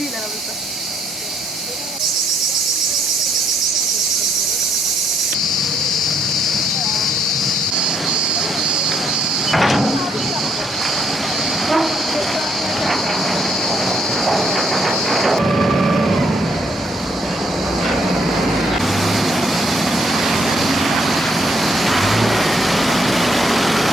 değil aramızda.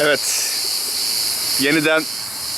Evet. Yeniden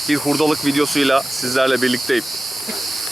bir hurdalık videosuyla sizlerle birlikteyim.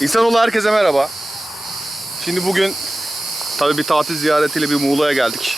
İnsanoğlu herkese merhaba. Şimdi bugün tabii bir tatil ziyaretiyle bir Muğla'ya geldik.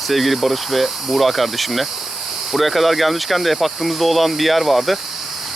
Sevgili Barış ve Buğra kardeşimle. Buraya kadar gelmişken de hep aklımızda olan bir yer vardı.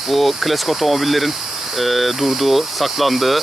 Bu klasik otomobillerin e, durduğu, saklandığı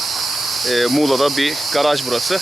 e, Muğla'da bir garaj burası.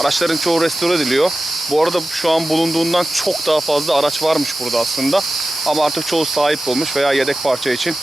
Araçların çoğu restore ediliyor. Bu arada şu an bulunduğundan çok daha fazla araç varmış burada aslında. Ama artık çoğu sahip olmuş veya yedek parça için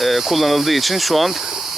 e, kullanıldığı için şu an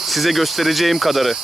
size göstereceğim kadarı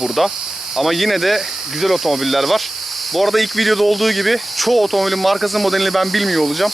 burada. Ama yine de güzel otomobiller var. Bu arada ilk videoda olduğu gibi çoğu otomobilin markasını modelini ben bilmiyor olacağım.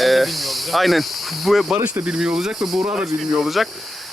Ee, Aynen. Bu Barış da bilmiyor olacak ve Buğra da bilmiyor olacak.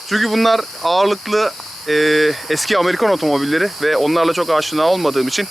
Çünkü bunlar ağırlıklı e, eski Amerikan otomobilleri ve onlarla çok aşina olmadığım için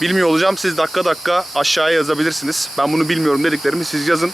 bilmiyor olacağım. Siz dakika dakika aşağıya yazabilirsiniz. Ben bunu bilmiyorum dediklerimi siz yazın.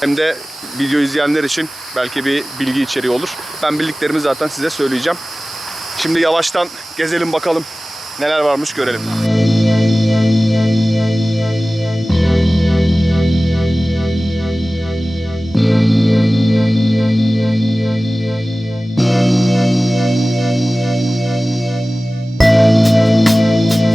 Hem de video izleyenler için belki bir bilgi içeriği olur. Ben bildiklerimi zaten size söyleyeceğim. Şimdi yavaştan gezelim bakalım neler varmış görelim.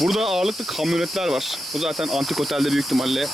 Burada ağırlıklı kamyonetler var. Bu zaten antik otelde büyük ihtimalle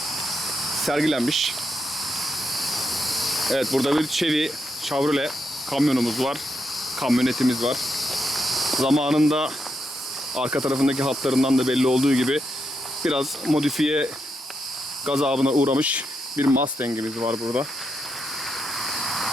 sergilenmiş. Evet, burada bir Chevy Chevrolet kamyonumuz var. Kamyonetimiz var. Zamanında arka tarafındaki hatlarından da belli olduğu gibi biraz modifiye gazabına uğramış bir Mustang'imiz var burada.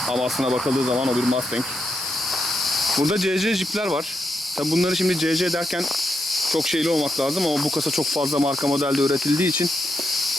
Ama aslına bakıldığı zaman o bir Mustang. Burada CC jipler var. Tabi bunları şimdi CC derken çok şeyli olmak lazım ama bu kasa çok fazla marka modelde üretildiği için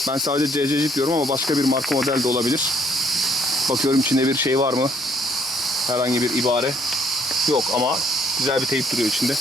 ben sadece CC Jeep diyorum ama başka bir marka model de olabilir. Bakıyorum içinde bir şey var mı? Herhangi bir ibare yok ama güzel bir teyip duruyor içinde.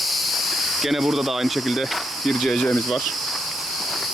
Gene burada da aynı şekilde bir CC'miz var.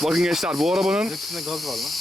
Bakın gençler bu arabanın Hepsinde gaz var lan.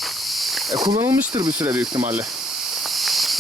e, kullanılmıştır bir süre büyük ihtimalle.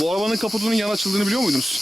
Bu arabanın kaputunun yan açıldığını biliyor muydunuz?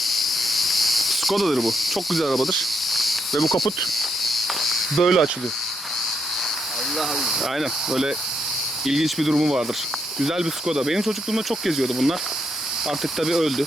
Skoda'dır bu. Çok güzel arabadır. Ve bu kaput böyle açılıyor. Allah Allah. Aynen böyle ilginç bir durumu vardır. Güzel bir Skoda. Benim çocukluğumda çok geziyordu bunlar. Artık tabi öldü.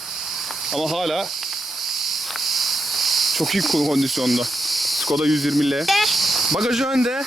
Ama hala çok iyi kondisyonda. Skoda 120L. Bagajı önde.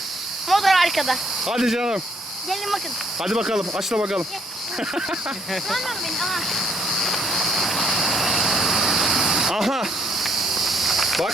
Motor arkada. Hadi canım. Gelin bakın. Hadi bakalım. Açla bakalım. Anlam beni. Aha. Aha. Bak.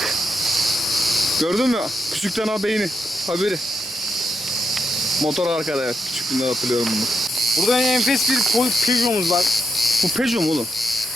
Gördün mü? Küçükten ağabeyini. Haberi. Motor arkada evet. Küçüklüğümden hatırlıyorum bunu. Burada enfes bir po- Peugeot'umuz var. Bu Peugeot mu oğlum?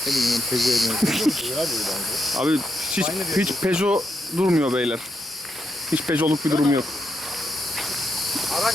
Ne bileyim Peugeot'u Abi hiç hiç Peugeot durmuyor beyler. Hiç Peugeot'luk bir durum yok.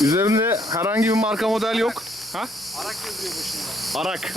Üzerinde herhangi bir marka model yok. Ha? Arak yazıyor başında. Arak.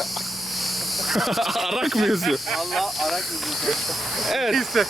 Arak mı yazıyor? Allah Arak yazıyor. Evet.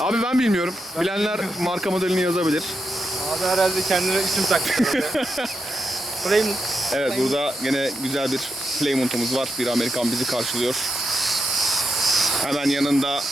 Abi ben bilmiyorum. Bilenler marka modelini yazabilir. Abi herhalde kendine isim takmış herhalde. Frame Evet burada gene güzel bir Playmont'umuz var. Bir Amerikan bizi karşılıyor. Hemen yanında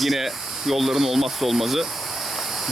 yine yolların olmazsa olmazı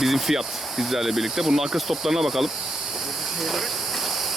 bizim Fiat bizlerle birlikte. Bunun arka stoplarına bakalım.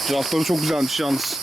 Jantları çok güzelmiş yalnız.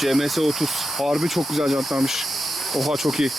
CMS 30. Harbi çok güzel jantlarmış. Oha çok iyi.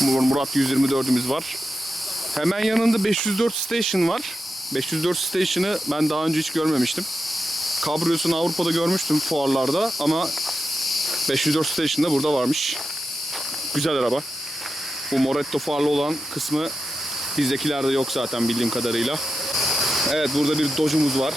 Mur- Murat 124'ümüz var. Hemen yanında 504 Station var. 504 Station'ı ben daha önce hiç görmemiştim. Kabriosunu Avrupa'da görmüştüm fuarlarda ama 504 Station'da burada varmış. Güzel araba. Bu Moretto farlı olan kısmı bizdekilerde yok zaten bildiğim kadarıyla. Evet burada bir Dodge'umuz var.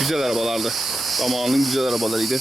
Güzel arabalardı. Zamanının güzel arabalarıydı.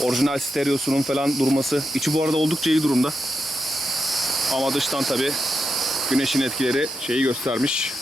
Orijinal stereosunun falan durması. İçi bu arada oldukça iyi durumda. Ama dıştan tabi güneşin etkileri şeyi göstermiş.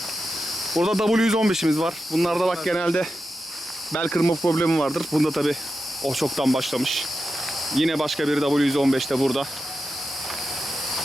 Burada W115'imiz var. Bunlarda bak genelde bel kırma problemi vardır. Bunda tabi o çoktan başlamış. Yine başka bir W115 de burada.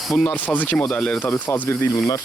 Bunlar faz 2 modelleri tabi faz 1 değil bunlar.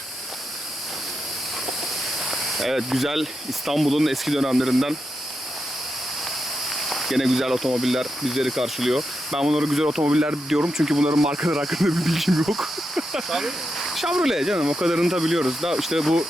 Evet güzel İstanbul'un eski dönemlerinden Gene güzel otomobiller bizleri karşılıyor. Ben bunlara güzel otomobiller diyorum çünkü bunların markaları hakkında bir bilgim yok. Chevrolet canım o kadarını da biliyoruz. Da işte bu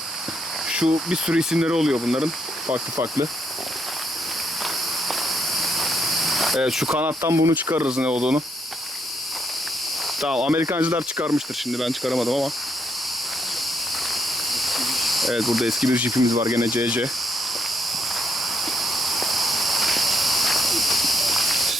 şu bir sürü isimleri oluyor bunların. Farklı farklı. Evet şu kanattan bunu çıkarırız ne olduğunu. Tamam Amerikancılar çıkarmıştır şimdi ben çıkaramadım ama. Evet burada eski bir jipimiz var gene CC.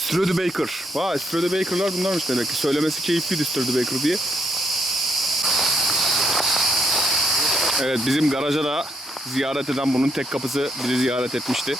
Studebaker. Vay Studebaker'lar bunlarmış demek ki. Söylemesi keyifliydi Studebaker diye. Evet bizim garaja da ziyaret eden bunun tek kapısı bizi ziyaret etmişti.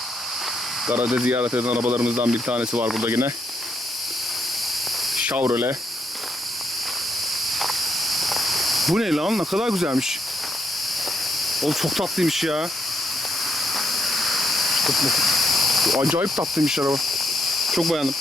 Garaja ziyaret eden arabalarımızdan bir tanesi var burada yine. Chevrolet. Bu ne lan? Ne kadar güzelmiş. Oğlum çok tatlıymış ya. Acayip tatlıymış araba. Çok beğendim.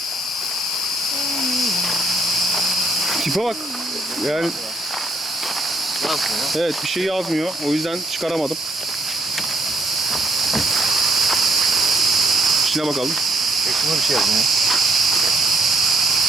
Tipe bak. Yani evet bir şey yazmıyor. O yüzden çıkaramadım. İçine bakalım. Ekşimde bir şey yazmıyor.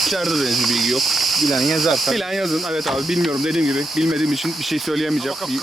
İçeride de henüz bir bilgi yok. Bilen yazar tabii. Bilen yazın. Evet abi bilmiyorum dediğim gibi. Bilmediğim için bir şey söyleyemeyeceğim. Bir,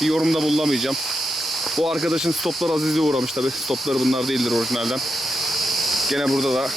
bir yorumda bulunamayacağım. Bu arkadaşın stoplar azize uğramış tabi. Stopları bunlar değildir orijinalden. Gene burada da.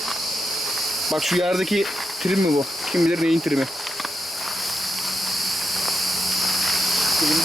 Bak şu yerdeki trim mi bu? Kim bilir neyin trimi?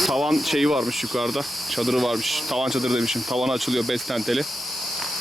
Tavan şeyi varmış yukarıda. Çadırı varmış. Tavan çadırı demişim. Tavanı açılıyor bez tenteli.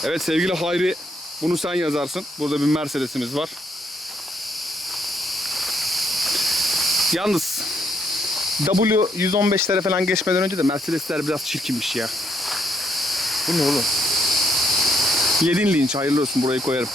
Evet sevgili Hayri bunu sen yazarsın. Burada bir Mercedes'imiz var. Yalnız W115'lere falan geçmeden önce de Mercedesler biraz çirkinmiş ya. Bu ne oğlum? Yedin linç hayırlı olsun burayı koyarım.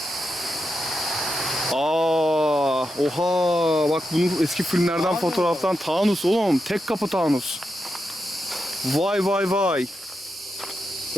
Aa, oha bak bunun eski filmlerden fotoğraftan Taunus oğlum tek kapı Taunus. Vay vay vay.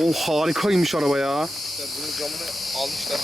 O harikaymış araba ya. Bunun camını almışlar.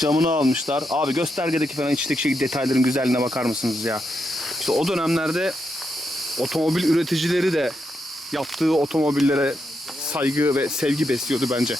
Camını almışlar. Abi göstergedeki falan içteki şey detayların güzelliğine bakar mısınız ya? İşte o dönemlerde otomobil üreticileri de yaptığı otomobillere saygı ve sevgi besliyordu bence.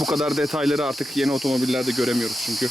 Bu kadar detayları artık yeni otomobillerde göremiyoruz çünkü.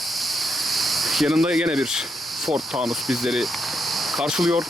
Yanında yine bir Ford Taunus bizleri karşılıyor.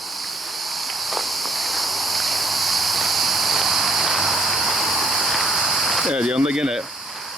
Evet yanında gene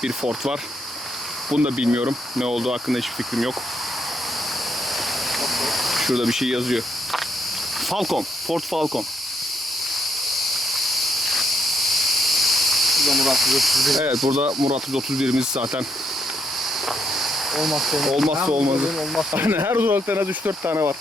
bir Ford var. Bunu da bilmiyorum. Ne olduğu hakkında hiçbir fikrim yok. Şurada bir şey yazıyor. Falcon. Ford Falcon. Bu da Murat 131. Evet burada Murat 131'imiz zaten. Olmazsa olmaz. Olmazsa olmazı. Olmazsa Aynen her durakta en az 3-4 tane var.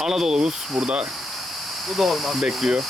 Anadolu'muz burada Bu da olmaz. bekliyor.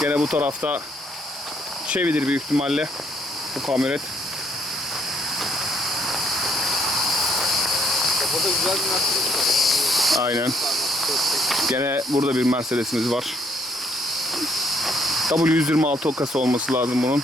Gene bu tarafta Chevy'dir büyük ihtimalle bu kamyonet. Kafada güzel bir Mercedes var. Aynen. Gene burada bir Mercedes'imiz var. W126 kasa olması lazım bunun.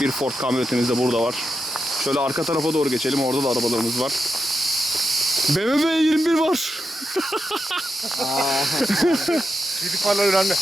Bir Ford kamyonetimiz de burada var. Şöyle arka tarafa doğru geçelim. Orada da arabalarımız var. BMW 21 var. Gidip hala önemli.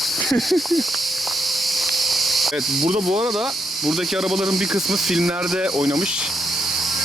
Evet burada bu arada buradaki arabaların bir kısmı filmlerde oynamış.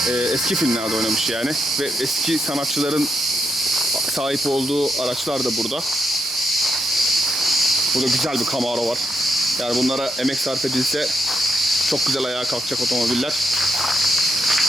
Ee, eski filmlerde oynamış yani. Ve eski sanatçıların sahip olduğu araçlar da burada. Burada güzel bir Camaro var. Yani bunlara emek sarf edilse çok güzel ayağa kalkacak otomobiller.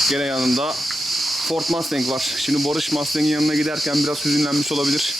Gene yanında Ford Mustang var. Şimdi Barış Mustang'in yanına giderken biraz hüzünlenmiş olabilir.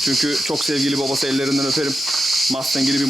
Çünkü çok sevgili babası ellerinden öperim. Mustang'i bir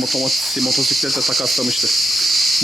motosikletle takaslamıştı.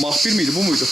Mahpir miydi bu muydu?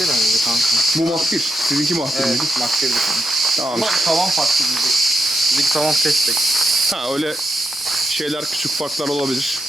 De miydi kanka? Bu Mahpir. Sizinki Mahpir miydi? Evet, maskeydi kanka. Tamam. Ama tavan farklı bizde. Bizdeki tavan tek Ha öyle şeyler küçük farklar olabilir.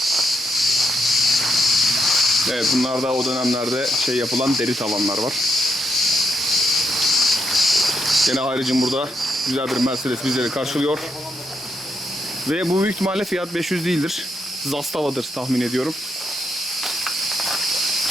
Evet bunlar da o dönemlerde şey yapılan deri tavanlar var. Gene ayrıca burada güzel bir Mercedes bizleri karşılıyor. Ve bu büyük ihtimalle fiyat 500 değildir. Zastava'dır tahmin ediyorum.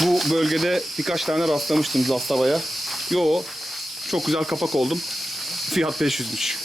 Bu bölgede birkaç tane rastlamıştım Zastava'ya. Yo çok güzel kapak oldum. Fiyat 500'müş.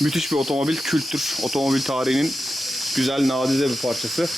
Müthiş bir otomobil, kültür. Otomobil tarihinin güzel nadide bir parçası.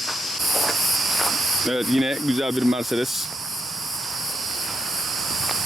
Evet yine güzel bir Mercedes.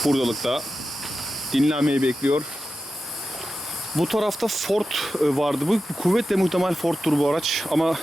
Buradalıkta dinlenmeyi bekliyor. Bu tarafta Ford e, vardı. Bu kuvvetle muhtemel Ford'tur bu araç ama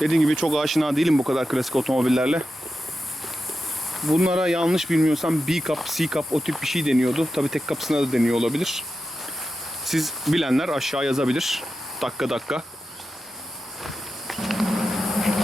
dediğim gibi çok aşina değilim bu kadar klasik otomobillerle. Bunlara yanlış bilmiyorsam B-Cup, C-Cup o tip bir şey deniyordu. Tabi tek kapısına da deniyor olabilir. Siz bilenler aşağı yazabilir. Dakika dakika.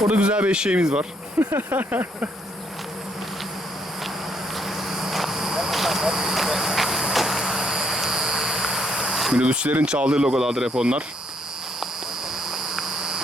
Orada güzel bir eşeğimiz var. Minibüsçülerin çaldığı logolardır hep onlar.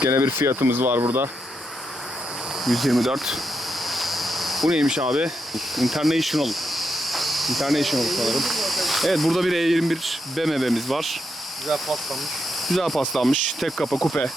Gene bir fiyatımız var burada. 124. Bu neymiş abi? International. International sanırım. Evet burada bir E21 BMW'miz var. Güzel patlamış. Güzel paslanmış. Tek kapı kupe.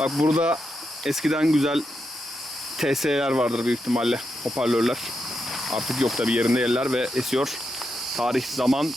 Bak burada eskiden güzel TS'ler vardır büyük ihtimalle. Hoparlörler. Artık yok tabi yerinde yerler ve esiyor. Tarih zaman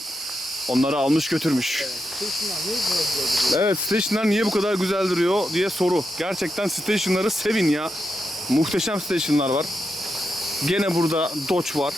onları almış götürmüş. Evet stationlar niye bu kadar güzel duruyor diye soru. Gerçekten stationları sevin ya. Muhteşem stationlar var. Gene burada Dodge var.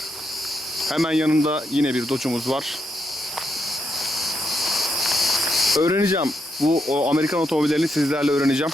Hemen yanında yine bir Dodge'umuz var. Öğreneceğim. Bu o Amerikan otomobillerini sizlerle öğreneceğim.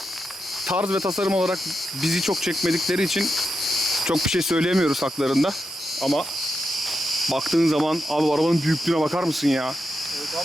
Tarz ve tasarım olarak bizi çok çekmedikleri için çok bir şey söyleyemiyoruz haklarında. Ama baktığın zaman abi arabanın büyüklüğüne bakar mısın ya? Evet abi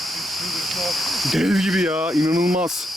bak. Dev gibi ya inanılmaz.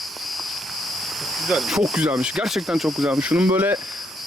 Güzel. Çok güzelmiş. Gerçekten çok güzelmiş. Şunun böyle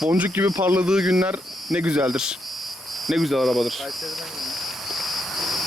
boncuk gibi parladığı günler ne güzeldir. Ne güzel arabadır.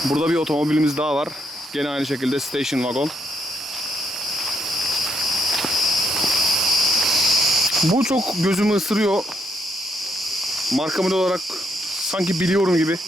Burada bir otomobilimiz daha var. Gene aynı şekilde station wagon. Bu çok gözümü ısırıyor. Marka model olarak sanki biliyorum gibi.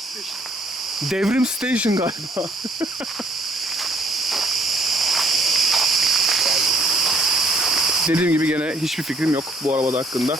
Devrim Station galiba. Dediğim gibi gene hiçbir fikrim yok bu arabada hakkında.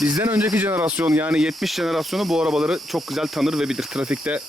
Bizden önceki jenerasyon yani 70 jenerasyonu bu arabaları çok güzel tanır ve bilir. Trafikte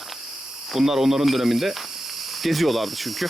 bunlar onların döneminde geziyorlardı çünkü.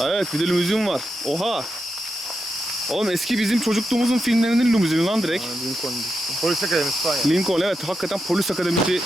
Evet bir de limuzin var. Oha. Oğlum eski bizim çocukluğumuzun filmlerinin limuzini lan direkt. Yani Lincoln. Polis Akademisi falan ya. Lincoln evet hakikaten polis akademisi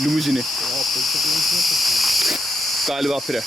limuzini. Oha polis. Galiba pire.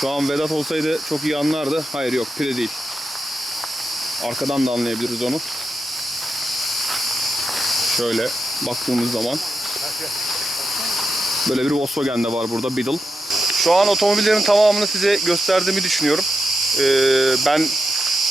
Şu an Vedat olsaydı çok iyi anlardı. Hayır yok pire değil. Arkadan da anlayabiliriz onu. Şöyle baktığımız zaman. Böyle bir Volkswagen de var burada Beetle. Şu an otomobillerin tamamını size gösterdiğimi düşünüyorum. Ee, ben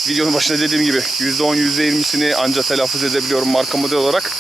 videonun başında dediğim gibi %10 %20'sini ancak telaffuz edebiliyorum marka model olarak.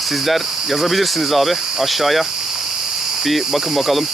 Sizler yazabilirsiniz abi aşağıya. Bir bakın bakalım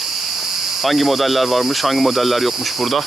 hangi modeller varmış, hangi modeller yokmuş burada.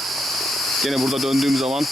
Gene burada döndüğüm zaman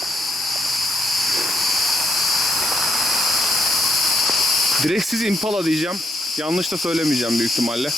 direksiz Impala diyeceğim. Yanlış da söylemeyeceğim büyük ihtimalle.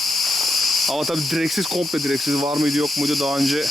Ama tabii direksiz komple direksiz var mıydı yok muydu daha önce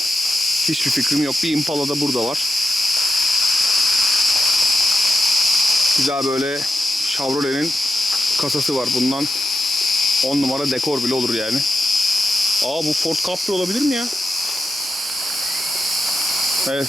hiçbir fikrim yok. Bir Impala da burada var. Güzel böyle Chevrolet'in kasası var. Bundan 10 numara dekor bile olur yani. Aa bu Ford Capri olabilir mi ya? Evet.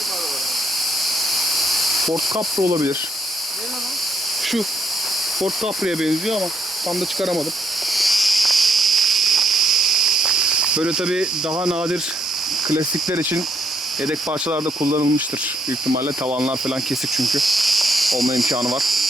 Ford Capri olabilir. Şu Ford Capri'ye benziyor ama tam da çıkaramadım. Böyle tabi daha nadir klasikler için yedek parçalarda kullanılmıştır. Büyük ihtimalle tavanlar falan kesik çünkü. Olma imkanı var.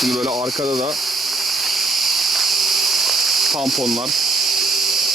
Şimdi böyle arkada da tamponlar,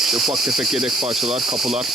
işte ufak tefek yedek parçalar, kapılar.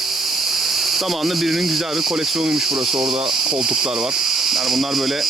Zamanında birinin güzel bir koleksiyonuymuş burası. Orada koltuklar var. Yani bunlar böyle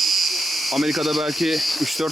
Amerika'da belki 3-4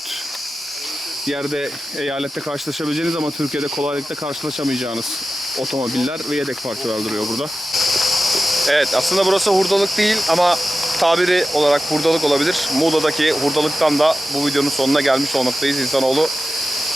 yerde eyalette karşılaşabileceğiniz ama Türkiye'de kolaylıkla karşılaşamayacağınız otomobiller ve yedek parçalar duruyor burada. Evet aslında burası hurdalık değil ama tabiri olarak hurdalık olabilir. Muğla'daki hurdalıktan da bu videonun sonuna gelmiş olmaktayız insanoğlu.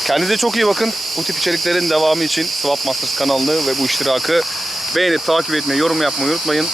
Kendinize çok iyi bakın. Bu tip içeriklerin devamı için Swap Masters kanalını ve bu iştirakı beğenip takip etmeyi, yorum yapmayı unutmayın.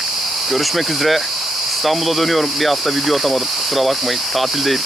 Görüşmek üzere. İstanbul'a dönüyorum. Bir hafta video atamadım. Kusura bakmayın. Tatildeyim.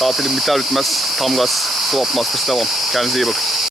Tatilim biter bitmez. Tam gaz. Swap Masters devam. Kendinize iyi bakın.